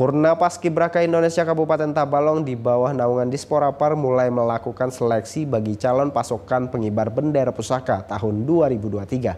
Purna Paskibraka Indonesia Kabupaten Tabalong di bawah naungan Disporapar mulai melakukan seleksi bagi calon pasokan pengibar bendera pusaka tahun 2023.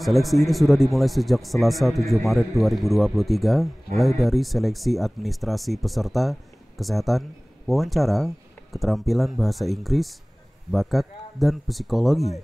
Seleksi ini sudah dimulai sejak Selasa 7 Maret 2023, mulai dari seleksi administrasi peserta, kesehatan, wawancara, keterampilan bahasa Inggris, bakat, dan psikologi.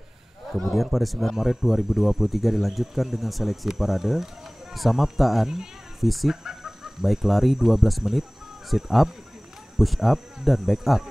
Kemudian pada 9 Maret 2023 dilanjutkan dengan seleksi parade, samaptaan, fisik, baik lari 12 menit, sit up, push up, dan back up.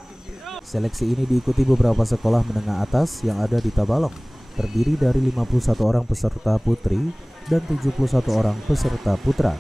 Seleksi ini diikuti beberapa sekolah menengah atas yang ada di Tabalong, terdiri dari 51 orang peserta putri dan 71 orang peserta putra.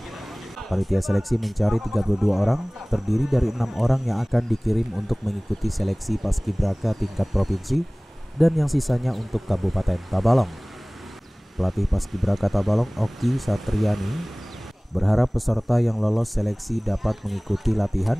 Panitia seleksi mencari 32 orang, terdiri dari enam orang yang akan dikirim untuk mengikuti seleksi paskibraka tingkat provinsi dan yang sisanya untuk Kabupaten Tabalong. Pelatih Paskibraka Tabalong Oki Satriani berharap peserta yang lolos seleksi dapat mengikuti latihan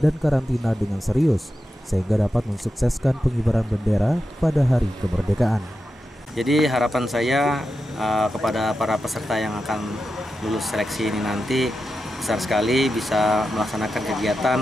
dan karantina dengan serius sehingga dapat mensukseskan pengibaran bendera pada hari kemerdekaan. Jadi harapan saya uh, kepada para peserta yang akan lulus seleksi ini nanti besar sekali bisa melaksanakan kegiatan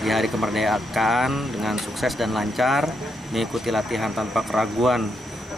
di hari kemerdekaan dengan sukses dan lancar, mengikuti latihan tanpa keraguan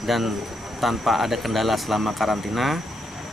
dan tanpa ada kendala selama karantina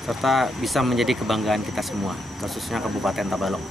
serta bisa menjadi kebanggaan kita semua, khususnya Kabupaten Tabalong.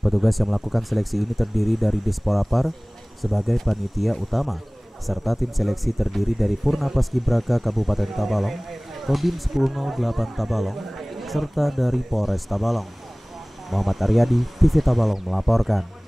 Petugas yang melakukan seleksi ini terdiri dari Disporapar sebagai panitia utama, serta tim seleksi terdiri dari Purna Paskibraka Kabupaten Tabalong, Kodim 1008 Tabalong, serta dari Polres Tabalong. Muhammad Aryadi, TV Tabalong melaporkan.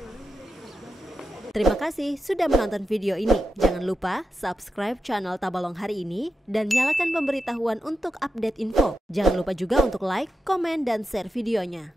Terima kasih sudah menonton video ini. Jangan lupa subscribe channel Tabalong hari ini dan nyalakan pemberitahuan untuk update info. Jangan lupa juga untuk like, komen, dan share videonya.